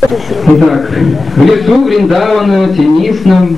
Итак, в лесу Вриндавана тенистном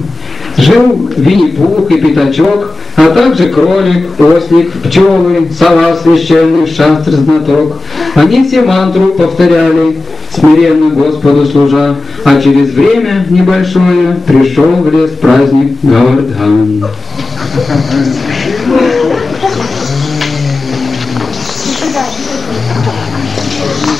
жил Винни-Пух и Пятачок, а также кролик, ослик, пчелы, сова священный, шастр, знаток. Они все мантру повторяли, смиренно Господу служа, а через время небольшое пришел в лес праздник Гавардхан.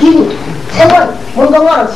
Димит, давай, он говорит.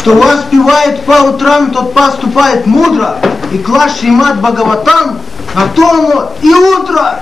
Кто воспевает по утрам, тот поступает мудро. И класс Шримат Бхагаватам, на то оно и утро.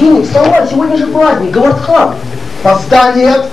Димит, вставай, сегодня же праздник, Гавардхан. Поста нет.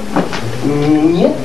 Нет?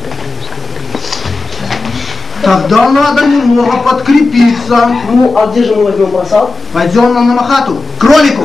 Тогда надо немного подкрепиться. Ну, а где же мы возьмем просад? Пойдем на Намахату, кролику.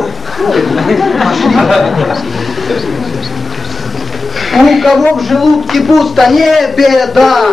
У кого в желудке пусто, не беда.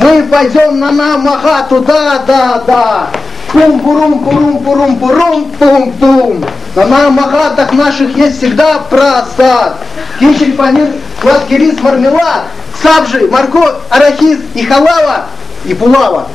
Мы пойдем на Намахату, да, да, да. пум пурум пурум пурум пурум пум пум На Намахатах наших есть всегда просад. Кичель, панир, сладкий рис, мармелад, сабжи, морковь, арахис и халава и пулава.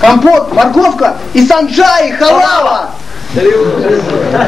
Компот, морковка и санджай, и халава.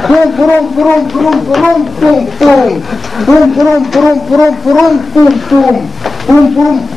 Пум пурум пурум пурум пум пум пум пурум пурум пурум пурум пум пум пум пурум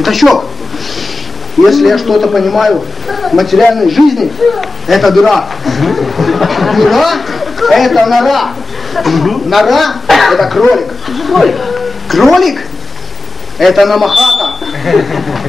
Пятачок, если я что-то понимаю в материальной жизни, это дыра. Дыра – это нора. Нора – это кролик. Кролик – это намахата.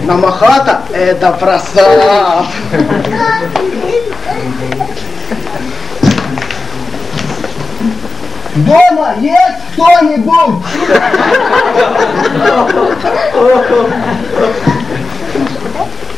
Намахата – это просад. Дома есть кто-нибудь?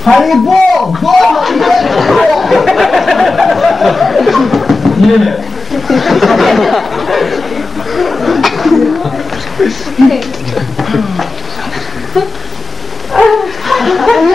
Харибол, дома кто? Нет.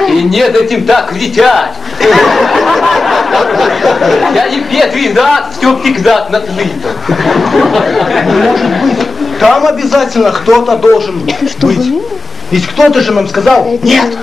И нет этим так кричать. Я и Петри зад, Степник зад на слитом. Может быть, там обязательно кто-то должен быть. Ведь кто-то же нам сказал, нет.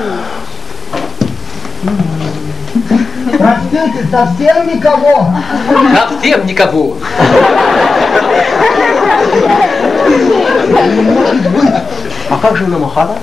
Простите, совсем никого. Совсем никого. Может быть. А как же Намахата?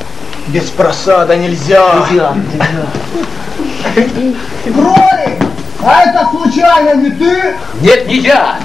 Без просада нельзя. Нельзя. Кролик, а это случайно не ты? Нет, не я.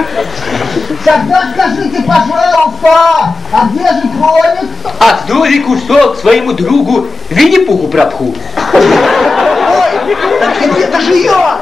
Тогда скажите, пожалуйста, а где же кролик? Отдури кусок своему другу Винни-Пуху пропху. Ой, так это же я!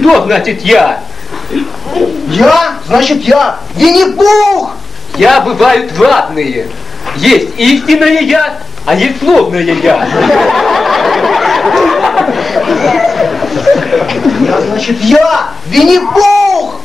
Кто значит я? Я? Значит я. Винни-Пух! Я бывают ватные. Есть истинное я, а есть словное я. Я, значит, я! Винни-Пух!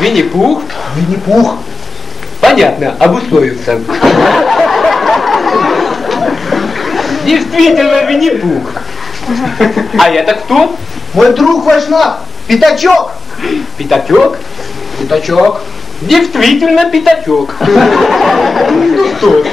Винни-Пух? Винни-Пух. Понятно, обусловился. Действительно Винни-Пух. А это кто? Мой друг Вайшнав, Пятачок. Пятачок? Пятачок. Действительно пятачок. Ну что,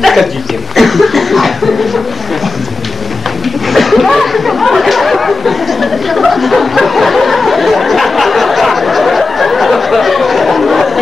заходите.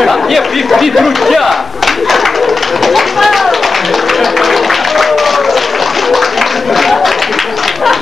Ко мне пришли друзья.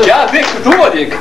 Я же Кдорик,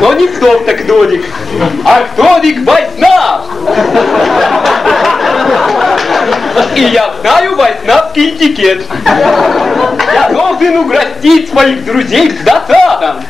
но не кто-то Кдорик, а Кдорик Вайснав. И я знаю вайснавский этикет. Колбину грозит своих друзей куда-то там.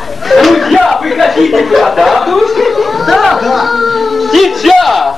Друзья, выходите куда-то. Да, да. Сейчас.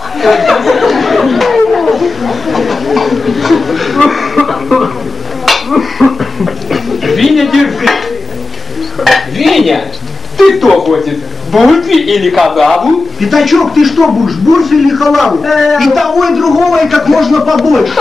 Виня, держи. Виня, ты кто хочешь? Бурфи или халаву? Пятачок, ты что будешь, бурфи или халаву? Э. И того, и другого, и как можно побольше.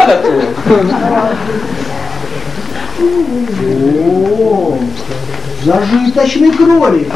Зажиточный кролик,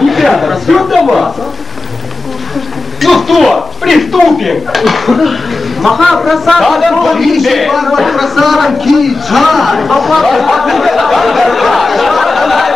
Ребята, растет до вас. Ну что, приступим! Махапрасад, Виши Парватпрасадам Киджа! Махапрасад, Виши Парватпрасадам Киджа!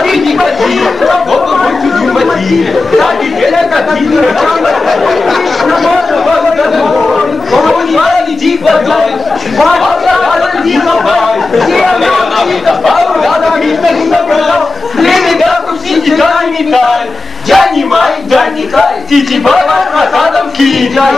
Ты не ходи, долго будь думати, та неделя катит рычаг. Кришна Мадхава Гадагор, Бхагаван иди к водой, Бхагаван не забай, Земля Амита, Бхагаван Амита не забрал, Племя Гаку Синдикай Митай, Я не май, да не кай, И тебя просадом кидай.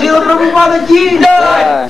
Жила Прабхупада кидай.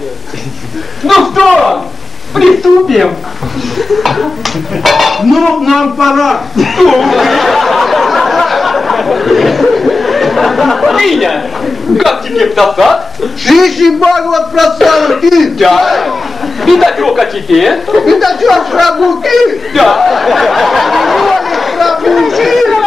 Ну что, приступим. Ну, нам пора. Меня, как тебе просад? Шиши баглот просад ты. Да. И до а тебе? Пятачок шрабу ты. Да. Ролик.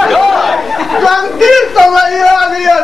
Да. Конкретно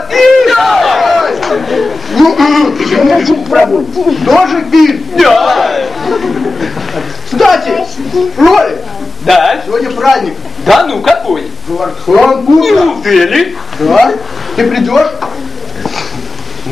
ты. Да. Ну, ну, ну пятачок шрабу. Тоже ты. Да. Кстати, кролик, Да. сегодня праздник. Да ну какой? Гвардхан Будда. Неужели? Да? Ты придешь?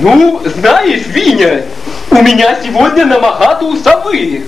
Ну, знаешь, Виня, у меня сегодня на Махату совы.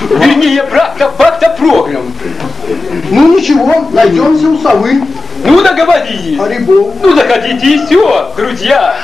Вернее, брак-то факта программ. Ну ничего, найдемся у совы. Ну, договорились. Харибол. Ну, заходите и все, друзья.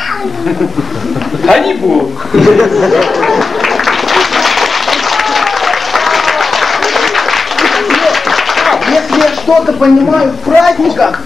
Харибол. Что-то понимаю в праздниках,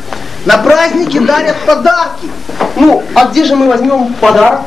на праздники дарят подарки. Ну, а где же мы возьмем подарок?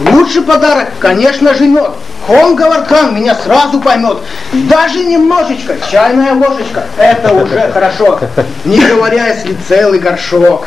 Лучший подарок, конечно же, мед. Хон Гавардхан меня сразу поймет. Даже немножечко, чайная ложечка, это уже хорошо. Не говоря, если целый горшок.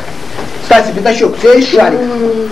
Кстати, Пятачок, у тебя есть шарик?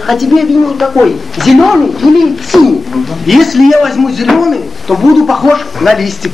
А тебе винил какой? Зеленый или синий? Если я возьму зеленый, то буду похож на листик.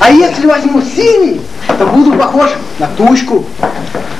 А если возьму синий, то буду похож на тучку.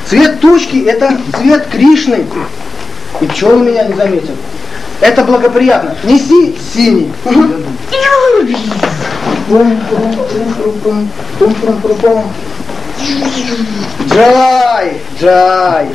Цвет тучки – это цвет Кришны. И пчелы меня не заметят. Это благоприятно. Неси синий. Джай, джай.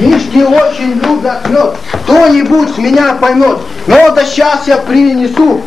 Мишки очень любят мед. Кто-нибудь меня поймет. Меда сейчас я принесу.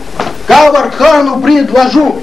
Кавархану предложу.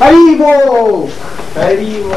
Ариво! Ариво!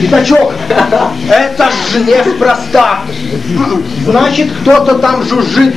Пятачок, это ж неспроста. Значит, кто-то там жужжит.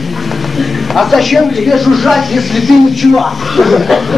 А зачем тебе жужжать, если ты не пчела?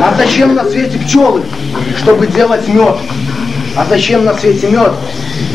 А зачем на свете пчелы? Чтобы делать мед. А зачем на свете мед?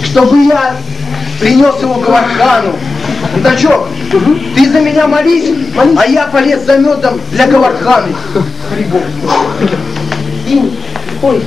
Чтобы я принес его к Вархану. Пятачок, ты за меня молись, а я полез за медом для Гаварханы. Ой,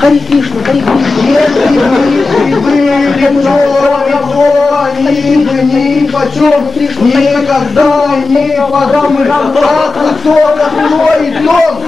Хари Кришна, Хари Кришна. Если бы были они бы ни почем никогда не подумали, как высоко строит дом.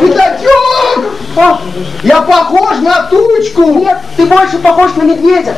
Пятачок! А, Я похож на тучку! нет, ты больше похож на медведя.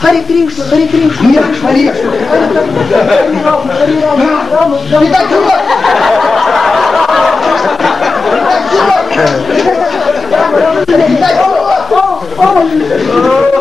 Хари Кришна, Хари Кришна, Хари Кришна, Хари Кришна, Хари. Рама, Хари. Рама, Хари Рама,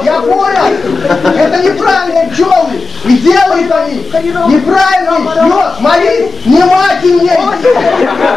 Я понял, это неправильно, пчелы, и делают они, неправильно, но смотри, внимательнее,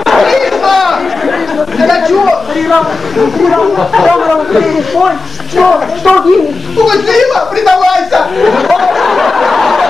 Кришна! Для чего? Рирам, рирам, рам, рам, Ой, что? Что, Дима? Увозила, предавайся!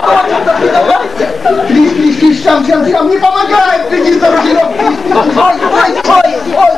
Хочется, предавайся! Криш, криш, криш, шам, шам, шам, не помогает, приди за ружьем! Ой, ой, ой, ой!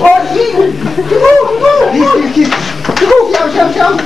Ой, Дима! Ну, ну, ну! Тьфу, шам, шам, шам!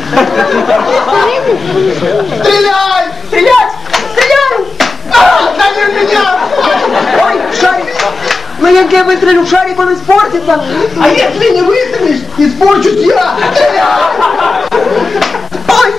Стреляй! Стрелять! Стреляй! А, замер меня! Ой, шарик! Но если я выстрелю в шарик, он испортится. А если не выстрелишь, испорчусь я. Ой!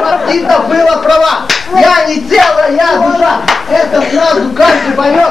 Маргарита была права. Я не тело, я душа. Это сразу каждый поймет,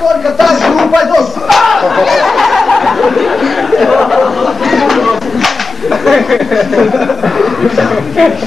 только так же упадет.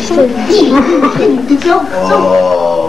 Что? Ты все?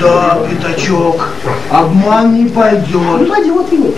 Да, пятачок, обман не Ну, пойдет. пойдет виник.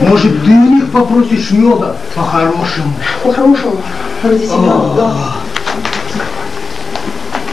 Может, ты у них попросишь меда по-хорошему? По-хорошему, ради себя, да.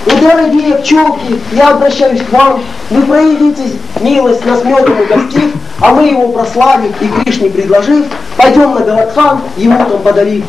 Ну, дорогие пчелки, я обращаюсь к вам. Вы проявите милость нас медом угостив, а мы его прославим и Кришне предложив, пойдем на Галатхан, ему там подарим.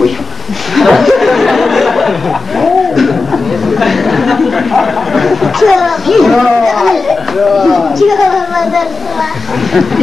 Ой.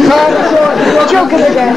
Хорошо, пчелка такая.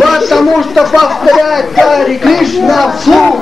Потому что повторять Гарри Кришна вслух.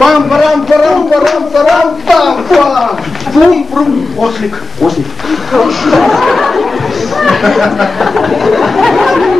пам парам парам парам парам пам пам Пум прум Ослик. Ослик.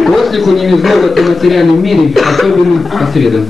Ослику не везло в этом материальном мире, особенно по.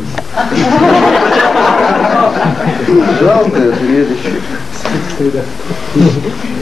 Жалкое зрелище.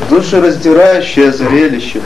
Душераздирающее зрелище.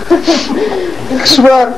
Швар.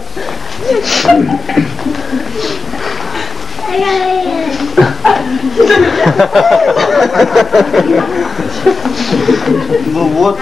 Ну вот,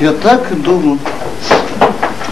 я так и думал.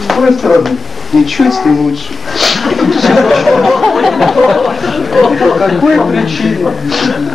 С другой стороны, ничуть не лучше. По какой причине?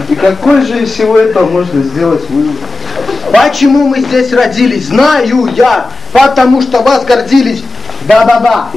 И какой же из всего этого можно сделать вывод? Почему мы здесь родились? Знаю я. Потому что вас гордились. Да-да-да.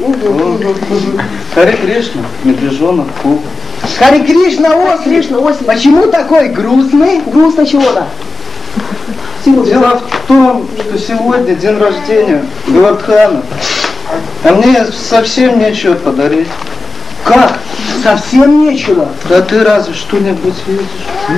Харе Кришна, медвежонок, куб. Хари Кришна, Ослик. Кришна, Ослик. Почему такой грустный? Грустно чего-то. Дело в том, что сегодня день рождения Гавардхана, а мне совсем нечего подарить. Как? Совсем нечего. Да ты разве что-нибудь видишь?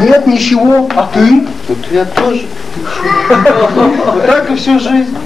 Нет ничего. А ты? Вот я тоже. Вот так и всю жизнь.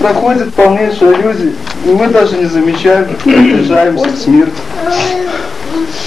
Проходит полнейшая иллюзия, и мы даже не замечаем, приближаемся к смерти.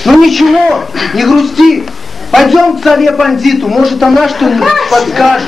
Ну ничего, не грусти. Пойдем к сове бандиту, может она что-нибудь подскажет.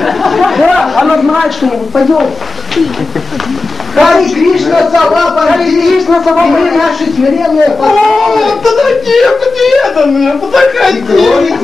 Да, она знает что-нибудь. Пойдем. Хари Кришна, сова бандит. Кришна, сова И мы бандит. наши смиренные послушники. подойди, преданные, подойди.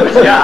друзья!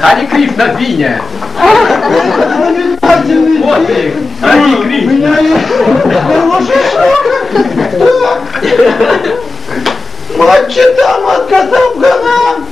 Хари Кришна Виня! Вот их! Хари Кришна! Мачетам откатам ганам!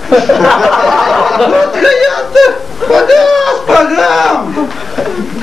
Катхаята пагас пагам!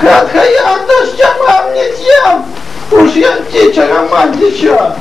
Катхаята щамам нитьям! Уж я птича романтича!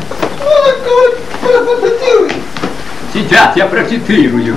Сейчас я процитирую.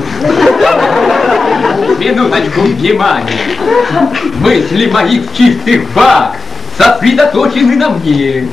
Минуточку внимания. Мысли моих чистых баг сосредоточены на мне.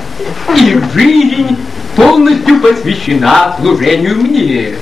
Их жизнь полностью посвящена служению мне.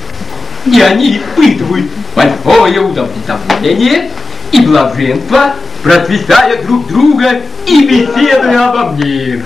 И они испытывают большое удовлетворение и блаженство, просвещая друг друга и беседуя обо мне.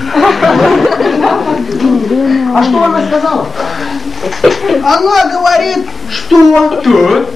А что она сказала? Она говорит, что Что?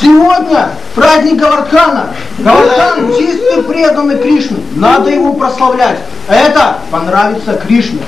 Сегодня праздник Гавардхана. Гавардхан чистый преданный Кришны. Надо его прославлять. Это понравится Кришне.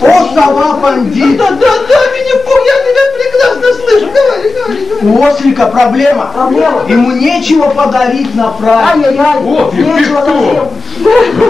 О, сова бандит. Да, да, да, Винни-Пух, я тебя прекрасно слышу. Говори, говори, говори. У Ослика проблема. Проблема. Ему нечего подарить на праздник. Ай-яй-яй. Вот ты, ты совсем.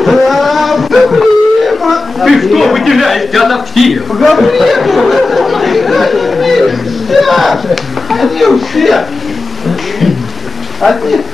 Да, проблема. Ты что выделяешься ото всех? Да, они у всех. Одни.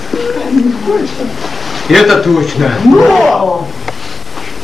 Это точно. Но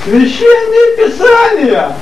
священные писания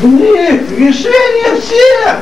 в них решение всех,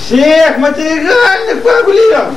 всех материальных проблем.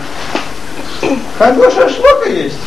Какой шашлыка есть?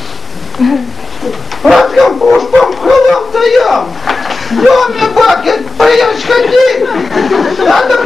Праткам пушпам халам таям. Доме бакет поешь ходи. Надо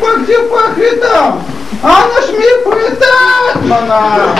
пахти пахвитам. А наш мир пролетает, мана.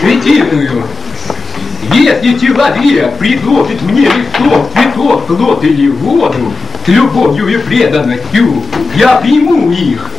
Цитирую. Если человек предложит мне листок, цветок, плод или воду с любовью и преданностью, я приму их.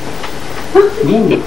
Винни,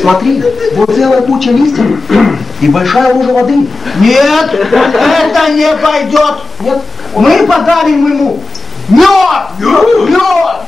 смотри, вот целая куча листьев и большая лужа воды. Нет, это не пойдет. Нет? Мы подарим ему мед! Мед!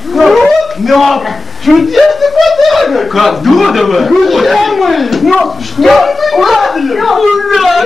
Мед! Чудесный подарок! Как здорово! Друзья мои! Мед! Мед! Ура!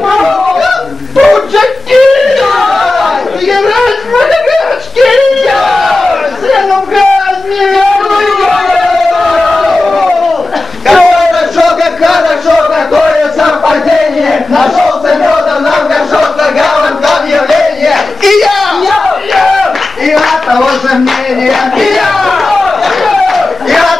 Ура!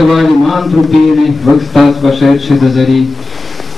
Танцевали, мантру пели, в экстаз вошедший до зари.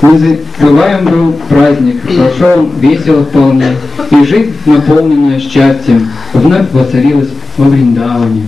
Незабываем был праздник, прошел весело вполне, и жизнь, наполненная счастьем, вновь воцарилась во Вриндаване.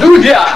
Друзья,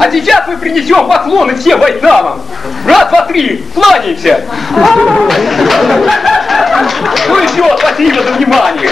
а сейчас мы принесем поклоны всем вайшнавам. Раз, два, три, кланяемся. Ну еще, спасибо за внимание.